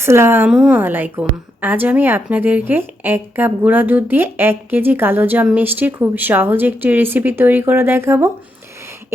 আসসালামু আলাইকুম। আজ আমি আপনাদেরকে এক কাপ গুঁড়া দুধ দিয়ে এক কেজি কালোজাম মিষ্টি খুব সহজ একটি রেসিপি তৈরি করে দেখাবো।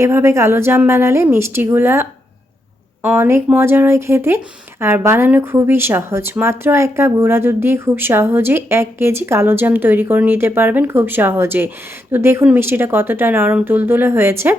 এভাবে কালোজাম বানালে মিষ্টিগুলা অনেক মজার হয় খেতে আর বানানো খুবই সহজ। মাত্র এক কাপ গুঁড়া দুধ দিয়ে খুব সহজেই এক কেজি কালোজাম তৈরি করে নিতে পারবেন খুব সহজেই তো দেখুন মিষ্টিটা কতটা নরম তুলতুলে হয়েছে।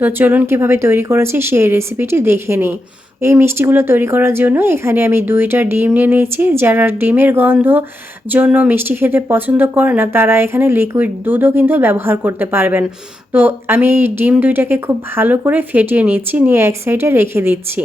তো চলুন কীভাবে তৈরি করেছি সেই রেসিপিটি দেখে নিই। এই মিষ্টিগুলো তৈরি করার জন্য এখানে আমি দুইটা ডিম নিয়ে নিয়েছি। যারা ডিমের গন্ধ জন্য মিষ্টি খেতে পছন্দ করে না, তারা এখানে লিকুইড দুধও কিন্তু ব্যবহার করতে পারবেন। তো আমি এই ডিম দুইটাকে খুব ভালো করে ফেটিয়ে নিচ্ছি, নিয়ে এক সাইডে রেখে দিচ্ছি।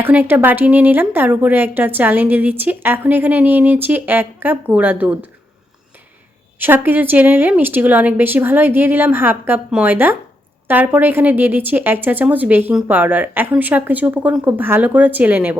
এখন একটা বাটি নিয়ে নিলাম, তার উপরে একটা চালেন দিয়ে দিচ্ছি। এখন এখানে নিয়ে নিচ্ছি এক কাপ গুঁড়া দুধ। সব কিছু চেনে নিলে মিষ্টিগুলো অনেক বেশি ভালোই দিয়ে দিলাম, হাফ কাপ ময়দা। তারপরে এখানে দিয়ে দিচ্ছি এক চা চামচ বেকিং পাউডার। এখন সব কিছু উপকরণ খুব ভালো করে চেলে নেব।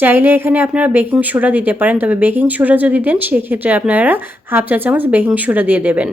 চাইলে এখানে আপনারা বেকিং সোডা দিতে পারেন, তবে বেকিং সোডা যদি দেন, সেক্ষেত্রে আপনারা হাফ চা চামচ বেকিং সোডা দিয়ে দেবেন।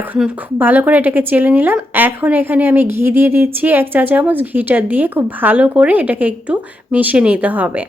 এখন খুব ভালো করে এটাকে চেলে নিলাম। এখন এখানে আমি ঘি দিয়ে দিচ্ছি। এক চা চামচ ঘিটা দিয়ে খুব ভালো করে এটাকে একটু মিশিয়ে নিতে হবে।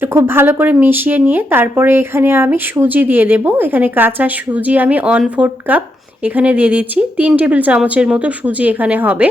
তো খুব ভালো করে মিশিয়ে নিয়ে তারপরে এখানে আমি সুজি দিয়ে দেব। এখানে কাঁচা সুজি আমি ওয়ান ফোর্থ কাপ এখানে দিয়ে দিচ্ছি তিন টেবিল চামচের মতো সুজি এখানে হবে।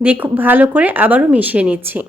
দিয়ে খুব ভালো করে আবারও মিশিয়ে নিচ্ছি।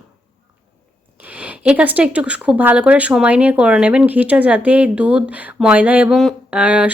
এই কাজটা একটু খুব ভালো করে সময় নিয়ে করে নেবেন। ঘিটা যাতে দুধ, ময়দা এবং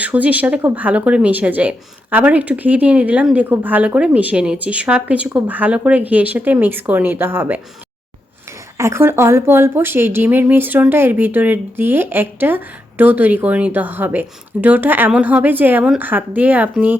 সুজির সাথে খুব ভালো করে মিশে যায়। আবার একটু ঘি দিয়ে নিয়ে দিলাম, দিয়ে খুব ভালো করে মিশিয়ে নিচ্ছি। সব কিছু খুব ভালো করে ঘিয়ের সাথে মিক্স করে নিতে হবে। এখন অল্প অল্প সেই ডিমের মিশ্রণটা এর ভিতরে দিয়ে একটা ডো তৈরি করে নিতে হবে। ডোটা এমন হবে যে এমন হাত দিয়ে আপনি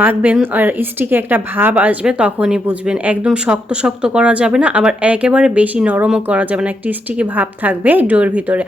মাখবেন আর স্টিকে একটা ভাব আসবে তখনই বুঝবেন। একদম শক্ত শক্ত করা যাবে না, আবার একেবারে বেশি নরমও করা যাবে না, একটি স্টিকি ভাব থাকবে ডোর ভিতরে।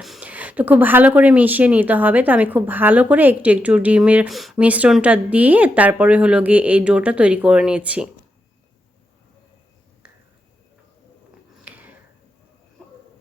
তো খুব ভালো করে মিশিয়ে নিতে হবে। তো আমি খুব ভালো করে একটু একটু ডিমের মিশ্রণটা দিয়ে তারপরে হলো গিয়ে এই ডোটা তৈরি করে নিয়েছি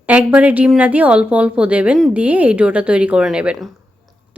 একবারে ডিম না দিয়ে অল্প অল্প দেবেন, দিয়ে এই ডোটা তৈরি করে নেবেন।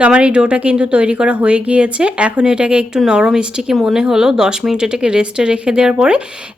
তো আমার এই ডোটা কিন্তু তৈরি করা হয়ে গিয়েছে। এখন এটাকে একটু নরম স্টিকি মনে হলো, দশ মিনিট এটাকে রেস্টে রেখে দেওয়ার পরে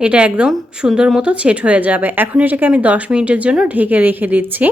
এটা একদম সুন্দর মতো ছেট হয়ে যাবে। এখন এটাকে আমি দশ মিনিটের জন্য ঢেকে রেখে দিচ্ছি।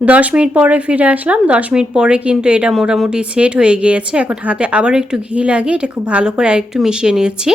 দশ মিনিট পরে ফিরে আসলাম। দশ মিনিট পরে কিন্তু এটা মোটামুটি সেট হয়ে গিয়েছে। এখন হাতে আবার একটু ঘি লাগিয়ে এটা খুব ভালো করে আর একটু মিশিয়ে নিচ্ছি।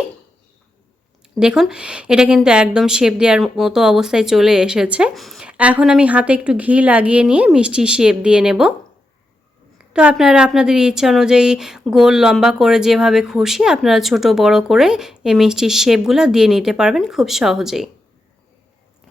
দেখুন, এটা কিন্তু একদম শেপ দেওয়ার মতো অবস্থায় চলে এসেছে। এখন আমি হাতে একটু ঘি লাগিয়ে নিয়ে মিষ্টি শেপ দিয়ে নেব। তো আপনারা, আপনাদের ইচ্ছা অনুযায়ী গোল লম্বা করে যেভাবে খুশি আপনারা ছোট, বড় করে এই মিষ্টির শেপগুলো দিয়ে নিতে পারবেন খুব সহজেই।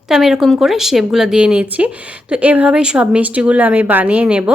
তো আমি এরকম করে শেপগুলো দিয়ে নিচ্ছি। তো এভাবেই সব মিষ্টিগুলো আমি বানিয়ে নেব।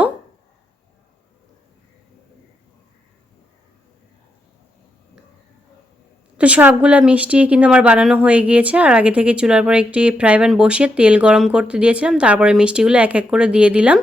তো সবগুলো মিষ্টি কিন্তু আমার বানানো হয়ে গিয়েছে। আর আগে থেকে চুলার পরে একটি ফ্রাই প্যান বসিয়ে তেল গরম করতে দিয়েছিলাম। তারপরে মিষ্টিগুলো এক এক করে দিয়ে দিলাম।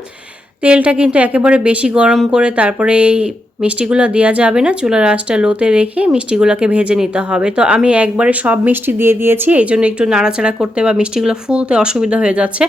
তেলটা কিন্তু একেবারে বেশি গরম করে তারপরে এই মিষ্টিগুলো দেওয়া যাবে না, চুলার আঁচটা লোতে রেখে মিষ্টিগুলোকে ভেজে নিতে হবে। তো আমি একবারে সব মিষ্টি দিয়ে দিয়েছি, এই জন্য একটু নাড়াচাড়া করতে বা মিষ্টিগুলো ফুলতে অসুবিধা হয়ে যাচ্ছে।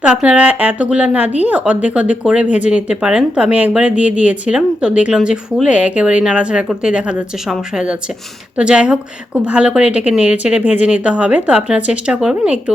তো আপনারা এতগুলো না দিয়ে অর্ধেক অর্ধেক করে ভেজে নিতে পারেন। তো আমি একবারে দিয়ে দিয়েছিলাম, তো দেখলাম যে ফুলে একেবারেই নাড়াচাড়া করতেই দেখা যাচ্ছে সমস্যা হয়ে যাচ্ছে। তো যাই হোক, খুব ভালো করে এটাকে নেড়ে চেড়ে ভেজে নিতে হবে। তো আপনারা চেষ্টা করবেন একটু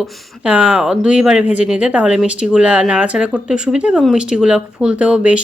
দুইবারে ভেজে নিতে, তাহলে মিষ্টিগুলো নাড়াচাড়া করতেও সুবিধা এবং মিষ্টিগুলো ফুলতেও বেশ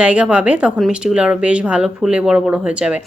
জায়গা পাবে, তখন মিষ্টিগুলো আরও বেশ ভালো ফুলে বড় বড় হয়ে যাবে।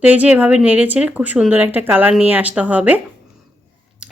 তো এই যে এভাবে নেড়ে চেড়ে খুব সুন্দর একটা কালার নিয়ে আসতে হবে।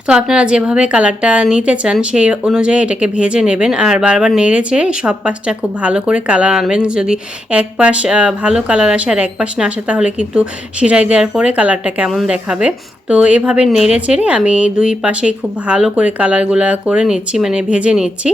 তো আপনারা যেভাবে কালারটা নিতে চান সেই অনুযায়ী এটাকে ভেজে নেবেন আর বারবার নেড়ে চেড়ে সব পাশটা খুব ভালো করে কালার আনবেন। যদি এক পাশ ভালো কালার আসে আর এক পাশ না আসে তাহলে কিন্তু সিরাই দেওয়ার পরে কালারটা কেমন দেখাবে। তো এভাবে নেড়ে চেড়ে আমি দুই পাশেই খুব ভালো করে কালারগুলো করে নিচ্ছি মানে ভেজে নিচ্ছি।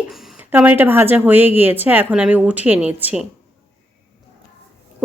তো আমার এটা ভাজা হয়ে গিয়েছে, এখন আমি উঠিয়ে নিচ্ছি।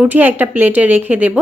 উঠিয়ে একটা প্লেটে রেখে দেব।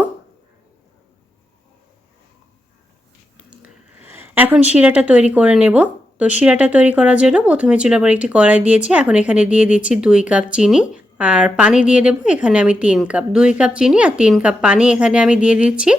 এখন শিরাটা তৈরি করে নেব। তো শিরাটা তৈরি করার জন্য প্রথমে চুলা পরে একটি কড়াই দিয়েছি। এখন এখানে দিয়ে দিচ্ছি দুই কাপ চিনি আর পানি দিয়ে দেব। এখানে আমি তিন কাপ, দুই কাপ চিনি আর তিন কাপ পানি এখানে আমি দিয়ে দিচ্ছি।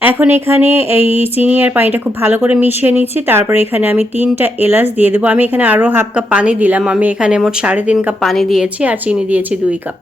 এখন এখানে এই চিনি আর পানিটা খুব ভালো করে মিশিয়ে নিচ্ছি। তারপরে এখানে আমি তিনটা এলাচ দিয়ে দেবো। আমি এখানে আরও হাফ কাপ পানি দিলাম। আমি এখানে মোট সাড়ে তিন কাপ পানি দিয়েছি আর চিনি দিয়েছি দুই কাপ।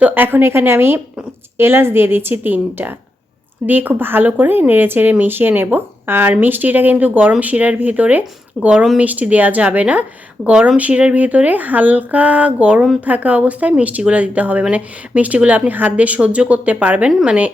তো এখন এখানে আমি এলাচ দিয়ে দিচ্ছি তিনটা। দিয়ে খুব ভালো করে নেড়ে চেড়ে মিশিয়ে নেব। আর মিষ্টিটা কিন্তু গরম শিরার ভিতরে গরম মিষ্টি দেওয়া যাবে না। গরম শিরার ভিতরে হালকা গরম থাকা অবস্থায় মিষ্টিগুলো দিতে হবে। মানে মিষ্টিগুলো আপনি হাত দিয়ে সহ্য করতে পারবেন। মানে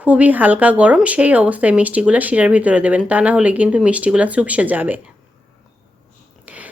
খুবই হালকা গরম, সেই অবস্থায় মিষ্টিগুলো শিরার ভিতরে দেবেন। তা না হলে কিন্তু মিষ্টিগুলো চুপসে যাবে।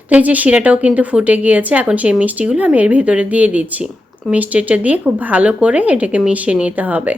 তো এই যে শিরাটাও কিন্তু ফুটে গিয়েছে, এখন সেই মিষ্টিগুলো আমি এর ভিতরে দিয়ে দিচ্ছি। মিষ্টিটা দিয়ে খুব ভালো করে এটাকে মিশিয়ে নিতে হবে।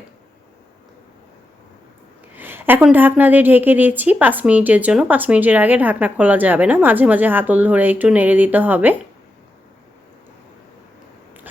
এখন ঢাকনা দিয়ে ঢেকে দিচ্ছি পাঁচ মিনিটের জন্য। পাঁচ মিনিটের আগে ঢাকনা খোলা যাবে না, মাঝে মাঝে হাতল ধরে একটু নেড়ে দিতে হবে।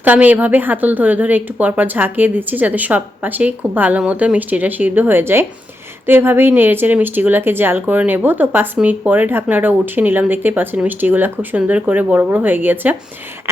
তো আমি এভাবে হাতল ধরে ধরে একটু পরপর ঝাঁকিয়ে দিচ্ছি যাতে সব পাশেই খুব ভালো মতো মিষ্টিটা সিদ্ধ হয়ে যায়। তো এভাবেই নেড়ে চেড়ে মিষ্টিগুলোকে জাল করে নেব। তো পাঁচ মিনিট পরে ঢাকনাটা উঠিয়ে নিলাম, দেখতেই পাচ্ছেন মিষ্টিগুলো খুব সুন্দর করে বড় বড় হয়ে গিয়েছে।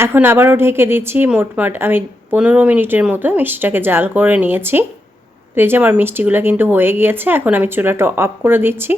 এখন আবারও ঢেকে দিচ্ছি, মোটমাট আমি পনেরো মিনিটের মতো মিষ্টিটাকে জাল করে নিয়েছি। তো এই যে আমার মিষ্টিগুলো কিন্তু হয়ে গিয়েছে, এখন আমি চুলাটা অফ করে দিচ্ছি।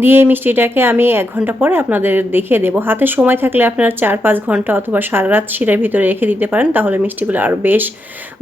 দিয়ে এই মিষ্টিটাকে আমি এক ঘণ্টা পরে আপনাদের দেখিয়ে দেবো। হাতে সময় থাকলে আপনারা চার পাঁচ ঘণ্টা অথবা সারা রাত শিরার ভিতরে রেখে দিতে পারেন, তাহলে মিষ্টিগুলো আরও বেশ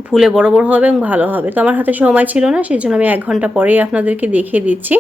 ফুলে বড় বড় হবে এবং ভালো হবে। তো আমার হাতে সময় ছিল না সেই জন্য আমি এক ঘণ্টা পরেই আপনাদেরকে দেখিয়ে দিচ্ছি।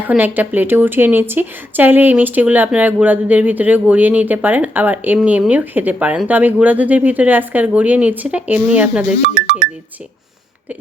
এখন একটা প্লেটে উঠিয়ে নিচ্ছি। চাইলে এই মিষ্টিগুলো আপনারা গুঁড়া দুধের ভিতরে গড়িয়ে নিতে পারেন, আবার এমনি এমনিও খেতে পারেন। তো আমি গুঁড়া দুধের ভিতরে আজকে আর গড়িয়ে নিচ্ছি না, এমনি আপনাদেরকে দেখিয়ে দিচ্ছি।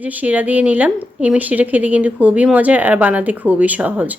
যে শিরা দিয়ে নিলাম, এই মিষ্টিটা খেতে কিন্তু খুবই মজার আর বানাতে খুবই সহজ।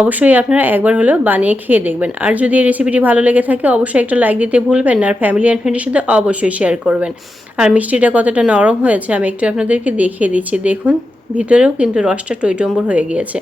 অবশ্যই আপনারা একবার হলেও বানিয়ে খেয়ে দেখবেন। আর যদি এই রেসিপিটি ভালো লেগে থাকে, অবশ্যই একটা লাইক দিতে ভুলবেন না আর ফ্যামিলি অ্যান্ড ফ্রেন্ডের সাথে অবশ্যই শেয়ার করবেন। আর মিষ্টিটা কতটা নরম হয়েছে, আমি একটু আপনাদেরকে দেখিয়ে দিচ্ছি। দেখুন, ভিতরেও কিন্তু রসটা টইটম্বর হয়ে গিয়েছে।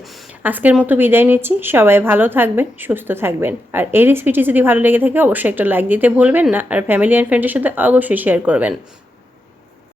আজকের মতো বিদায় নিচ্ছি। সবাই ভালো থাকবেন, সুস্থ থাকবেন। আর এই রেসিপিটি যদি ভালো লেগে থাকে, অবশ্যই একটা লাইক দিতে ভুলবেন না আর ফ্যামিলি অ্যান্ড ফ্রেন্ডের সাথে অবশ্যই শেয়ার করবেন।